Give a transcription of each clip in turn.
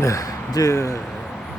네, 이제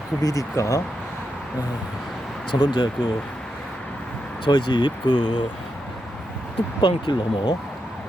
고비니까 어, 저는 이제 그 저희 집 그 뚝방길 넘어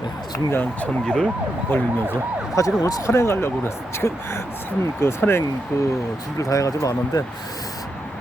네, 중량천길을 걸리면서 사실은 오늘 산행 가려고 그랬어. 지금 산 그 산행 그 준비를 다 해가지고 왔는데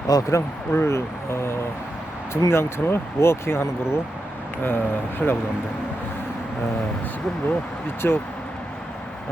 아 그냥 오늘 어, 중량천을 워킹하는 거로 어, 하려고 그러는데 어, 지금 뭐 이쪽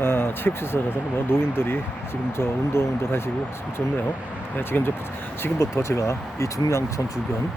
아, 체육시설에서는 뭐 노인들이 지금 저 운동들 하시고 참 좋네요. 네, 지금 저, 지금부터 제가 이 중량천 주변,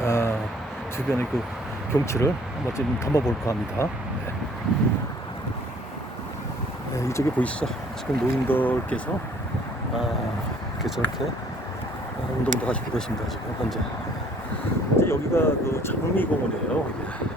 아, 주변의 그 경치를 한번 좀 담아볼까 합니다. 네. 네, 이쪽에 보이시죠? 지금 노인들께서, 아, 이렇게 저렇게 아, 운동도 하시고 계십니다. 지금 현재. 여기가 그 장미공원이에요.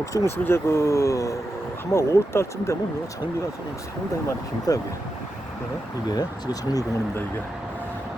여기 조금 있으면 이제 그 아마 5월달쯤 되면 뭐 장미가 좀 상당히 많이 핍니다 여기. 네, 이게 지금 장미공원입니다 이게.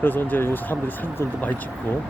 그래서 이제 여기 사람들이 사진들도 많이 찍고.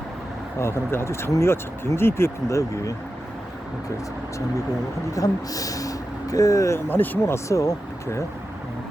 아 그런데 아주 장미가 참 굉장히 비어핀다 여기. 이렇게 장미공원 한 이게 한 꽤 많이 심어놨어요 이렇게. 어.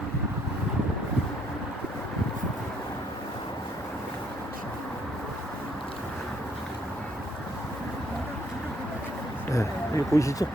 네, 이거 보이시죠?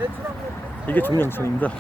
이게 중량선입니다. 야,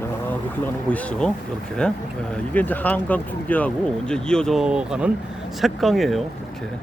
그 흘러가는 거 보이시죠? 이렇게. 예, 이게 이제 한강 줄기하고 이제 이어져 가는 색강이에요. 이렇게.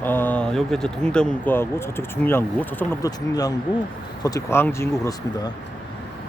아, 여기 이제 동대문구하고 저쪽 중량구, 저쪽 나보다 중량구, 저쪽 광진구 그렇습니다.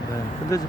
네, 근데 좀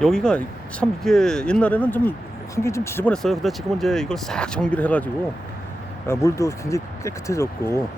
여기가 참 이게 옛날에는 좀 환경이 좀 지저분했어요. 근데 지금은 이제 이걸 싹 정비를 해가지고 아, 물도 굉장히 깨끗해졌고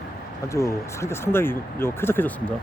아주 살기가 상당히 요 쾌적해졌습니다.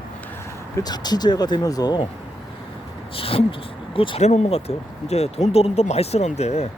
그 자치제가 되면서 참 그거 잘해놓는 것 같아요. 이제 돈 도는 돈 많이 쓰는데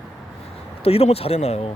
또 이런 거 잘해놔요.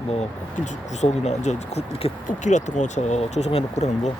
뭐 꽃길 주- 구성이나 이제 구- 이렇게 꽃길 같은 거 저 조성해놓고 그러는 거,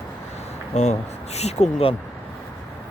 어 휴식 공간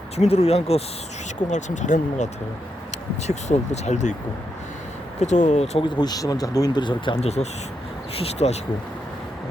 주민들을 위한 그 휴식 공간을 참 잘해놓는 것 같아요. 체육시설도 잘 돼 있고. 그저 저기도 보시지만 노인들이 저렇게 앉아서 휴- 휴식도 하시고.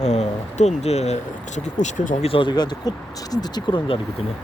어, 또 이제 저기 꽃이 피면 저기 저기가 이제 꽃 사진도 찍고 그러는 자리거든요.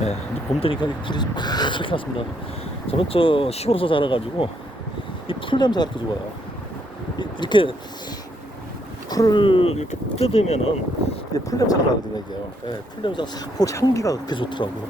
예, 봄 되니까 이 풀이 팍 났습니다. 저는 저 시골에서 자라가지고 이 풀 냄새가 그렇게 좋아요. 이- 이렇게 풀을 이렇게 뜯으면은 이게 풀 냄새가 나거든요, 이게. 예, 풀 냄새가 싹고 향기가 그렇게 좋더라고요.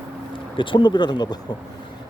이게 촌놈이라든가 봐요.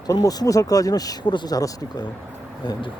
저는 뭐 스무 살까지는 시골에서 자랐으니까요. 예, 이제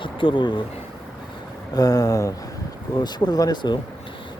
학교를 에, 그 시골에서 다녔어요.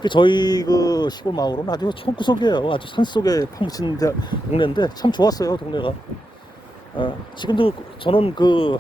그 저희 그 시골 마을은 아주 촌구석이에요. 아주 산속에 파묻힌 데- 동네인데 참 좋았어요, 동네가. 아, 지금도 저는 그,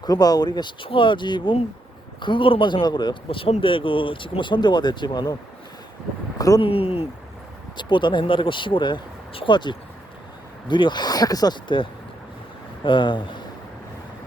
그 마을이 그 시초가 집은 그거로만 생각을 해요. 뭐 현대 그, 지금은 현대화 됐지만은 그런 집보다는 옛날에 그 시골에 초가집, 눈이 하얗게 쌌을 때, 아,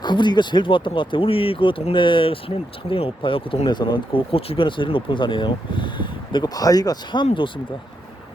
그 분위기가 제일 좋았던 것 같아요. 우리 그 동네 산이 상당히 높아요. 그 동네에서는. 그, 그 주변에서 제일 높은 산이에요. 근데 그 바위가 참 좋습니다.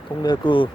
동네 그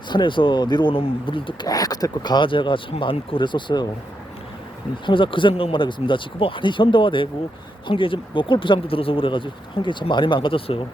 산에서 내려오는 물도 깨끗했고 가재가 참 많고 그랬었어요. 음, 항상 그 생각만 하고 있습니다. 지금은 많이 현대화되고 환경이 좀 뭐 골프장도 들어서 그래가지고 환경이 참 많이 망가졌어요.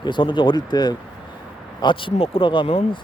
그래서 저는 이제 어릴 때 아침 먹고 나가면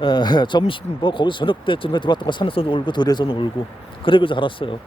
에, 점심 뭐 거기서 저녁 때쯤에 들어왔던 거 산에서 놀고 들에서 놀고 그래 그저 자랐어요.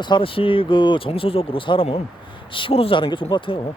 사람이 그 정서적으로 사람은 시골에서 자라는 게 좋은 것 같아요.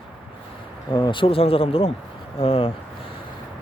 어, 시골에 사는 사람들은 어,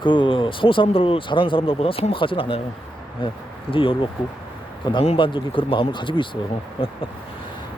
그 서울 사람들 잘하는 사람들보다 삭막하진 않아요. 예, 굉장히 여유롭고 그 낭만적인 그런 마음을 가지고 있어요.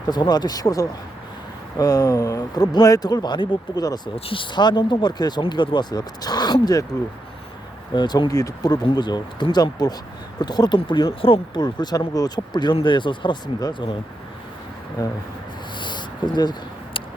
그래서 저는 아직 시골에서 어, 그런 문화 혜택을 많이 못 보고 자랐어요. 74년 동안 이렇게 전기가 들어왔어요. 처음 이제 그 어, 전기 룩불을 본 거죠. 등잔불, 그것도 호롱불, 호롱불, 그렇지 않으면 그 촛불 이런 데에서 살았습니다. 저는. 예. 그래서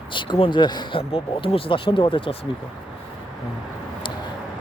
지금은 이제 뭐 모든 것이 다 현대화됐지 않습니까?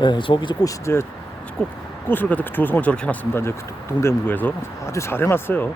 예, 저기 이제 꽃이 이제 꽃, 꽃을 가지고 조성을 저렇게 해놨습니다. 이제 그 동대문구에서 아주 잘 해놨어요.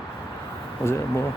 어제 뭐,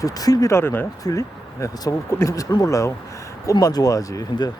저 튤립이라 그러나요? 튤립? 예, 저거 꽃 이름 잘 몰라요. 꽃만 좋아하지. 근데,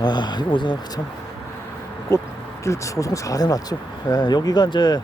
아, 이거 보세요. 참, 꽃길 조성 잘 해놨죠. 예, 여기가 이제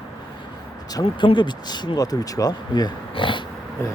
장평교 위치인 것 같아요, 위치가. 예. 예.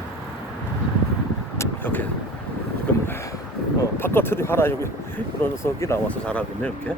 이렇게. 지금, 어, 바깥에도 하나 여기 그런 녀석이 나와서 자라겠네, 이렇게.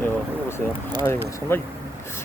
예, 이거 보세요. 아이고, 정말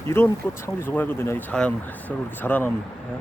이런 꽃참 좋아하거든요. 이 자연, 서로 이렇게 자라는 예,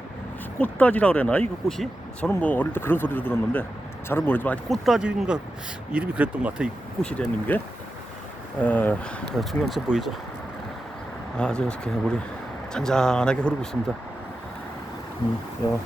꽃다지라 그래나 이거 꽃이? 저는 뭐 어릴 때 그런 소리도 들었는데 잘은 모르지만 아직 꽃다지인가 이름이 그랬던 것 같아 이 꽃이라는 게 어, 중앙선 보이죠? 아주 이렇게 물이 잔잔하게 흐르고 있습니다. 음, 야,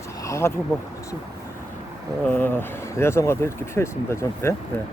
아주 뭐 어, 야성화도 이렇게 피어 있습니다. 저한테. 네.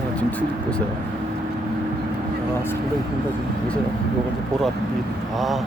아, 지금 튤립 보세요. 아, 상당히 큰다 지금 보세요. 요거 이제 보랏빛. 아,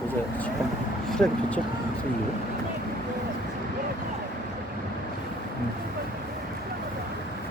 보세요. 참 화려하게 폈죠? 튤립.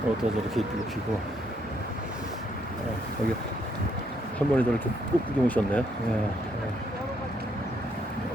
어떠 저렇게 이쁘게 피고. 아, 여기 할머니들 이렇게 꽃 구경 오셨네요. 예, 예.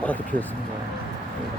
파랗게 피었습니다. 예,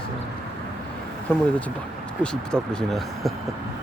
할머니들 지금 막 꽃이 이쁘다 그러시네.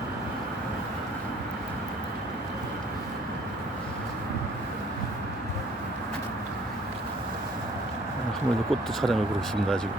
할머니들 꽃도 촬영을 그러십니다 지금.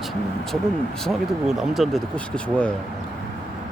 참 저는 이상하게도 그 남자인데도 꽃을 이렇게 좋아해요.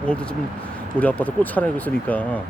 오늘도 좀 우리 아빠도 꽃 촬영하고 있으니까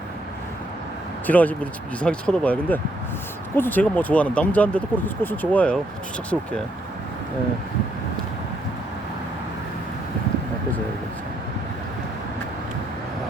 지나가신 좀 이상하게 쳐다봐요. 근데 꽃은 제가 뭐 좋아하는 남자인데도 꽃을, 꽃을 좋아해요. 주착스럽게. 예. 아, 보세요. 이거.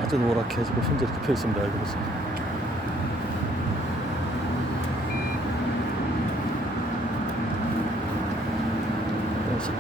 아주 노랗게 지금 현재 이렇게 펴 있습니다. 보세요.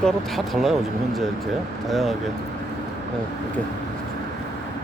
네, 색깔은 다 달라요. 지금 현재 이렇게 다양하게 예, 이렇게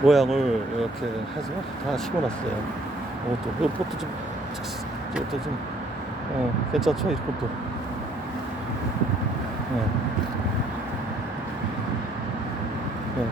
모양을 이렇게 해서 다 심어놨어요. 이것도 이것도 좀 이것도 좀 어, 괜찮죠? 이것도. 어. 네.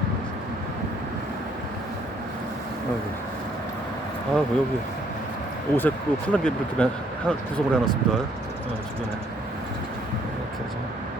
여기. 아, 뭐 여기 오색 그 팔랑개비 이렇게 구성을 해놨습니다. 어, 주변에 이렇게 해서.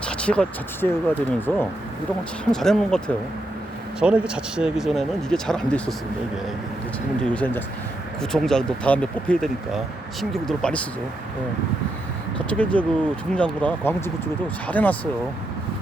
자치가 자치제가 되면서 이런 건참 잘해놓은 것 같아요. 전에 그 자치제하기 전에는 이게 잘 안 돼 있었습니다. 이게 지금 이제 요새 이제 구청장도 다음에 뽑혀야 되니까 신경들을 많이 쓰죠. 예. 저쪽에 이제 그 중량구나 광지구 쪽에도 잘 해놨어요.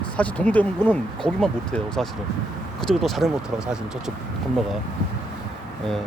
사실 동대문구는 거기만 못해요. 사실은 그쪽에 더 잘해놓더라고 사실 저쪽 건너가. 예.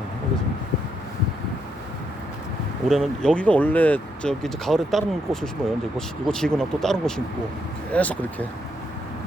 올해는 여기가 원래 저기 이제 가을에 다른 꽃을 심어요. 이제 이거, 시- 이거 지고 나면 또 다른 거 심고 계속 그렇게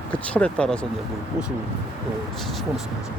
그 철에 따라서 이제 그 꽃을 어, 심어놓습니다. 지금.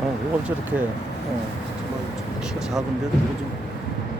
아, 이건 저렇게 어, 정말 좀 키가 작은데도 이거 좀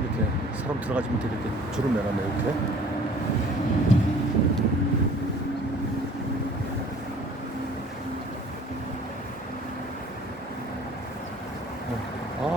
이렇게 사람 들어가지 못해 이렇게 매놨네 이렇게.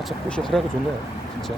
저 꽃이 화려하게 좋네요, 진짜.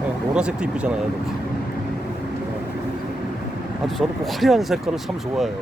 어, 노란색도 이쁘잖아요, 이렇게. 어, 아주 저는 그 화려한 색깔을 참 좋아해요.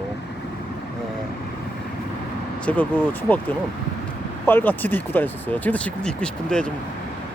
어, 제가 그 초등학교 때는 빨간 티도 입고 다녔었어요. 지금도 지금도 입고 싶은데 좀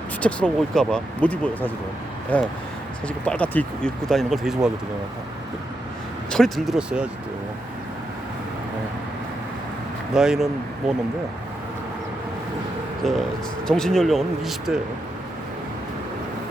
추측스러워 보일까봐 못 입어요, 사실은. 예, 사실 그 빨간 티 입고, 입고 다니는 걸 되게 좋아하거든요. 철이 들들었어요, 아직도. 예. 나이는 저, 정신 연령은 20대예요.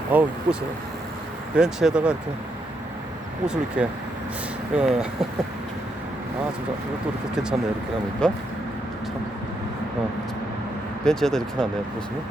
아우, 보세요. 벤치에다가 이렇게 옷을 이렇게. 어. 아, 진짜 이것도 이렇게 괜찮네요. 이렇게 하니까. 참. 어. 벤치에다 이렇게 놨네요. 보시면.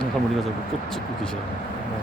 음, 할머니가 저기 꽃 찍고 계시네요. 네.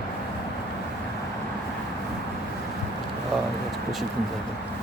아, 이거 저 꽃이 이쁜데.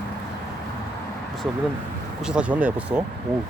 벌써 여기는 꽃이 다 졌네요, 벌써. 오.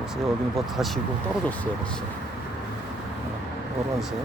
벌써 여기는 뭐 다시고 떨어졌어요, 벌써. 아, 노란색.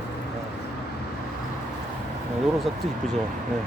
아, 이런 색도 이쁘죠. 네.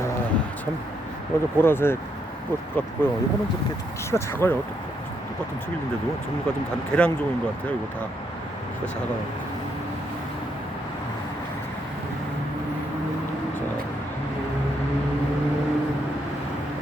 야, 참, 완전 보라색 꽃 같고요. 이거는 저렇게 좀 키가 작아요. 똑- 똑같은 특일인데도 종류가 좀 다른 개량종인 것 같아요. 이거 다 키가 작아요. 자,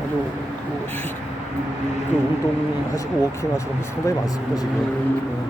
아주 뭐, 휴- 그 운동하시고 워킹 하시는 분 상당히 많습니다 지금.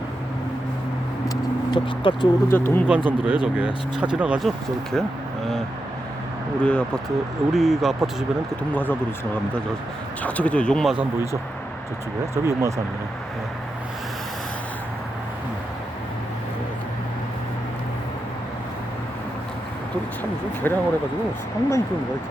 저 바깥쪽으로 이제 동관선 들어요 저게 차 지나가죠 저렇게. 예. 우리 아파트 우리가 아파트 주변에는 그 동부한산도로 지나갑니다. 저 저쪽에 저 용마산 보이죠? 저쪽에 저기 용마산이에요. 네. 또참 좀 개량을 해가지고 상당히 좋은가 이렇게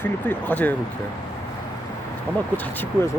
튤립도 여러 가지예요 이렇게 아마 그 자치구에서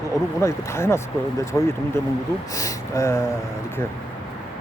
그 어느 구나 이렇게 다 해놨을 거예요. 근데 저희 동대문구도 에, 이렇게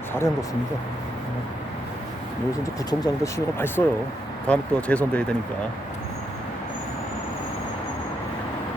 잘 해놓습니다. 여기서 이제 구청장도 신경을 많이 써요. 다음에 또 재선돼야 되니까.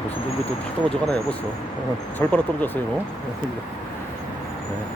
벌써 이제 다 떨어져 가나요, 벌써. 어, 절반은 떨어졌어요. 네, 여기가. 네.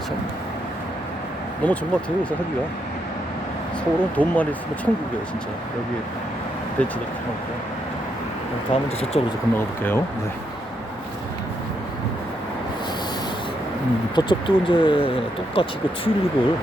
참, 너무 좋은 것 같아요, 하기가. 서울은 돈만 있으면 천국이에요, 진짜. 여기 벤치도 해놓고. 다음은 저쪽으로 건너가 볼게요. 네. 음, 저쪽도 이제 똑같이 그 튤립을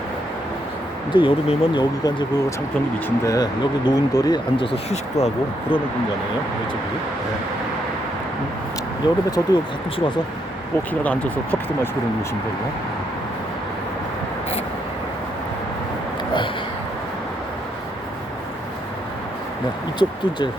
이제 여름이면 여기가 이제 그 장평이 비치인데 여기 노인들이 앉아서 휴식도 하고 그러는 공간이에요. 이쪽이. 네. 음, 여름에 저도 여기 가끔씩 와서 워킹을 앉아서 커피도 마시고 그러는 곳인데 이거. 네, 이쪽도 이제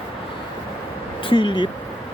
튤립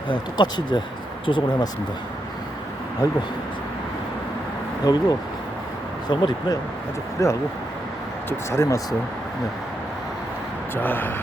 네, 똑같이 이제 조성을 해놨습니다. 아이고 여기도 정말 이쁘네요. 아주 화려하고 이쪽도 잘 해놨어요. 네. 자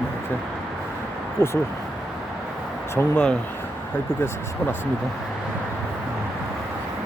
이렇게 꽃을 정말 이쁘게 심어놨습니다.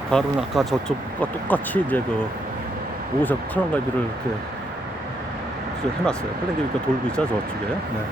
가을은 아까 저쪽과 똑같이 이제 그 오색 팔랑갈비를 이렇게 해놨어요. 팔랑갈비 이렇게 돌고 있죠 저쪽에. 네.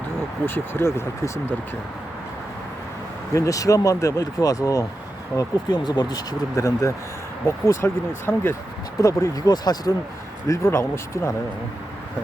아주 꽃이 화려하게 잘펴 있습니다 이렇게 이제 시간만 되면 이렇게 와서 어, 꽃 피우면서 머리도 식히고 그러면 되는데 먹고 살기는 사는 게 바쁘다 보니 이거 사실은 일부러 나오는 거 쉽지는 않아요 예.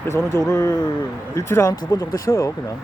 그래서 저는 이제 오늘 일주일에 한 두 번 정도 쉬어요 그냥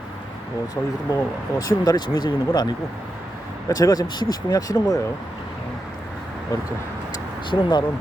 뭐 저희들은 뭐 어, 쉬는 날이 정해져 있는 건 아니고 제가 지금 쉬고 싶은 그냥 쉬는 거예요 어, 이렇게 쉬는 날은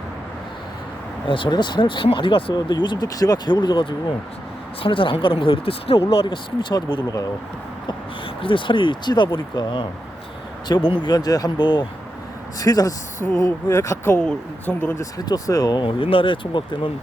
아, 전에는 산을 참 많이 갔어요 근데 요즘 또 기제가 게을러져가지고 산에 잘 안 가는 거예요. 이렇게 산에 올라가니까 숨이 차가지고 못 올라가요. 그래서 살이 찌다 보니까 제가 몸무게가 이제 한뭐 세 자릿수에 가까울 정도로 이제 살이 쪘어요. 옛날에 총각 때는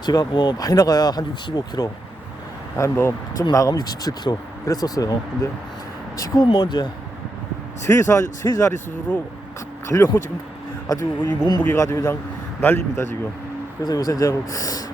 제가 뭐 많이 나가야 한 65kg, 한 뭐 좀 나가면 67kg 그랬었어요. 근데 지금은 뭐 이제 세사 세 자릿수로 가, 가려고 지금 아주 이 몸무게가 아주 그냥 난립니다 지금. 그래서 요새 이제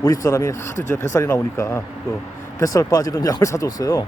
우리 사람이 하도 이제 뱃살이 나오니까 그 뱃살 빠지는 약을 사줬어요.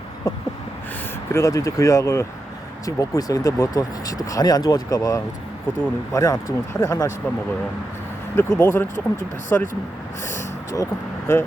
그래가지고 이제 그 약을 지금 먹고 있어요. 근데 뭐 또 혹시 또 간이 안 좋아질까봐 그것도 많이 안 뜨면 하루에 한 알씩만 먹어요. 근데 그거 먹어서는 조금 좀 뱃살이 좀 조금 예,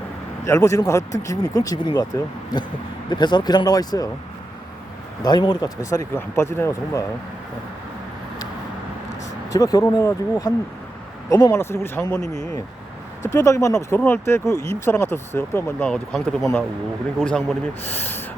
얇아지는 것 같은 기분이 그런 기분인 것 같아요. 근데 뱃살은 그냥 나와 있어요. 나이 먹으니까 뱃살이 그거 안 빠지네요 정말. 제가 결혼해가지고 한 너무 많았어요 우리 장모님이 뼈다귀 만나고 결혼할 때그 이북사람 같았었어요. 뼈 만나가지고 광대뼈 만 나오고 그러니까 우리 장모님이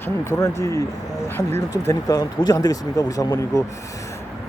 한 결혼한 지 한 1년쯤 되니까 도저히 안 되겠으니까 우리 장모님 그,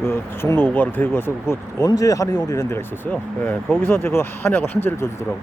그 종로 오가를 데리고 가서 그 언제 한의원이라는 데가 있었어요. 예, 거기서 이제 그 한약을 한 재를 줘주더라고.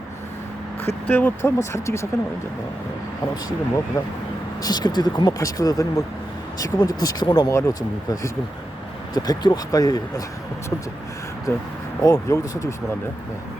그때부터 뭐 살이 찌기 시작하는 거예요. 이제 뭐 한없이 뭐 그냥 70kg 뛰도 금방 80kg 되더니 뭐 지금은 이제 90kg가 넘어가니 어쩝니까 지금 이제 100kg 가까이 이제 어 여기도 솔직히 심어놨네요. 네.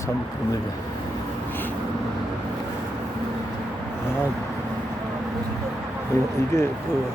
아, 참, 오늘 아, 이- 이게, 그,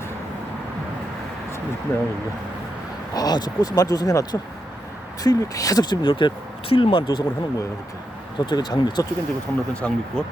참 이쁘네요, 이게. 아, 저 꽃만 조성해놨죠? 트윌 계속 지금 이렇게 트윌만 조성을 해놓은 거예요, 이렇게. 저쪽에 장미, 저쪽에 그 건너편 장미꽃.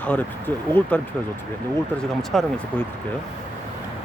가을에 피, 5월달에 피어요, 저쪽에. 5월달에 제가 한번 촬영해서 보여드릴게요.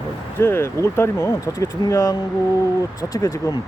어, 이제 5월달이면 저쪽에 중량구, 저쪽에 지금,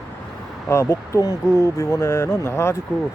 아, 목동 그 병원에는 아주 그,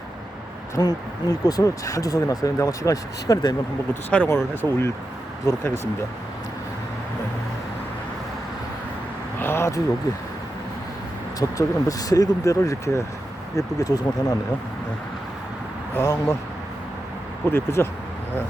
장미꽃을 잘 조성해 놨어요. 근데 아마 시간, 시간이 되면 한번 그것도 촬영을 해서 올리도록 하겠습니다. 네. 아주 여기 저쪽에는 뭐세 군데를 이렇게 예쁘게 조성을 해놨네요. 네. 아, 정말 꽃 예쁘죠? 네.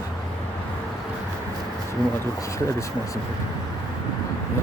지금 아주 화려하게 심었습니다.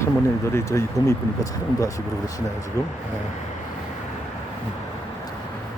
할머니들이 저 너무 이쁘니까 촬영도 하시고 그러시네요, 지금. 네.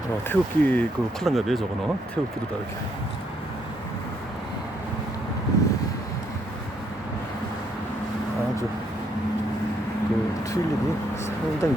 어, 태극기 그 팔랑갑이에요 저거는 태극기로 다 이렇게 그 튤립이 상당히.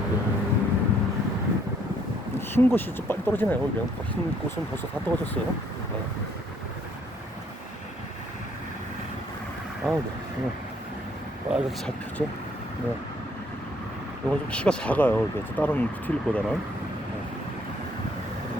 흰 곳이 좀 빨리 떨어지네요. 이게 흰 곳은 벌써 다 떨어졌어요. 네. 아, 네. 네. 빨갛게 잘 폈죠. 네. 이건 좀 키가 작아요. 이게 다른 튤립보다는.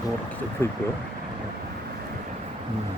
네. 이렇게 접혀 있고요. 네. 음.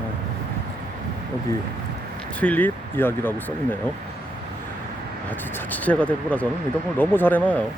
네. 여기 튤립 이야기라고 써있네요. 아직 자치제가 되고 나서는 이런 걸 너무 잘해놔요.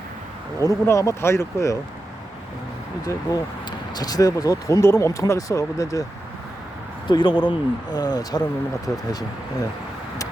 어느 구나 아마 다 이럴 거예요. 어, 이제 뭐 자치대 보서 돈 도름 엄청나겠어요. 근데 이제 또 이런 거는 어, 잘하는 것 같아요 대신. 예.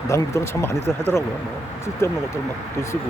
낭비들은 참 많이들 하더라고요. 뭐 쓸데없는 것들 막 돈 쓰고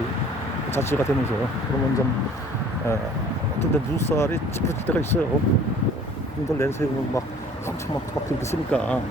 자치가 되면서 그러면 좀 예, 어떤 데 눈살이 찌푸러질 때가 있어요. 돈들 내세우고 막 엄청 막, 막 그렇게 쓰니까.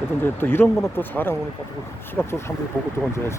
그래도 또 이런 거는 또 잘해보니까 또 시각적으로 사람들이 보고 또 이제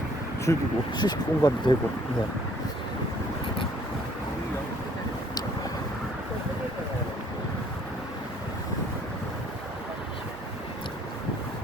즐기고 수식 공간도 되고. 예.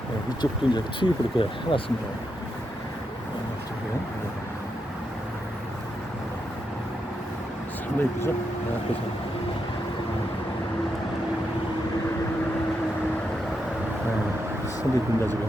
네, 이쪽도 이제 투입을 이렇게 해놨습니다. 어, 이쪽에. 네. 상당히 예쁘죠? 네, 앞에서. 네, 상당히 이쁩니다, 지금.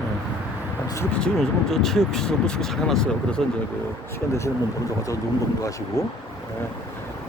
네. 저렇게 지금 요즘은 저 체육시설도 잘 해놨어요. 그래서 이제 그 시간 되시는 분들은 저거 저 운동도 하시고. 네.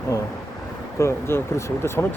어, 그, 저, 그렇죠. 근데 저는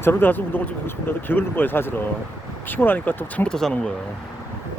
저런 데 가서 운동을 좀 하고 싶은데도 게으른 거예요, 사실은. 피곤하니까 좀 잠부터 자는 거예요.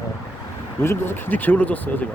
어. 요즘 들어서 굉장히 게을러졌어요, 제가.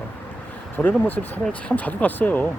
전에는 뭐 산을 참 자주 갔어요.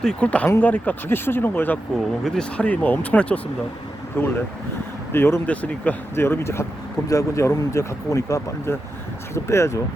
또 이걸 또 안 가니까 가기 싫어지는 거예요, 자꾸. 애들이 살이 뭐 엄청나게 쪘습니다. 겨울에. 이제 여름 됐으니까, 이제 여름이 이제 각, 봄자고 이제 여름 이제 갖고 오니까 빨리 이제 살 좀 빼야죠.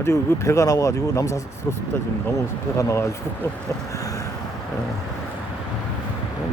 아주 그 배가 나와가지고 남사스럽습니다, 지금. 너무 배가 나와가지고. 어.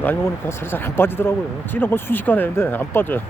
많이 먹으니까 살이 잘 안 빠지더라고요. 찌는 건 순식간에 했는데 안 빠져요.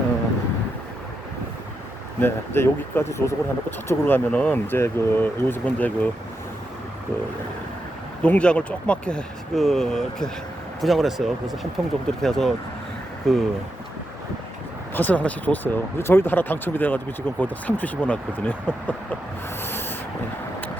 어, 네, 이제 여기까지 조성을 해놓고 저쪽으로 가면은 이제 그 요즘은 이제 그, 그 농장을 조그맣게 그 이렇게 분양을 했어요. 그래서 한 평 정도 이렇게 해서 그 밭을 하나씩 줬어요. 저희도 하나 당첨이 돼가지고 지금 거기다 상추 심어놨거든요. 네,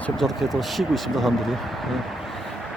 지금 저렇게 또 쉬고 있습니다, 사람들이. 네.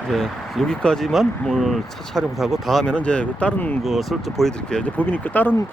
이제 여기까지만 뭘 차- 촬영을 하고 다음에는 이제 다른 것을 좀 보여드릴게요. 이제 봄이니까 다른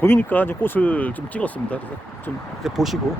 봄이니까 이제 꽃을 좀 찍었습니다. 좀 이렇게 보시고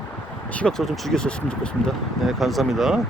시각적으로 좀 즐기셨으면 좋겠습니다. 네, 감사합니다.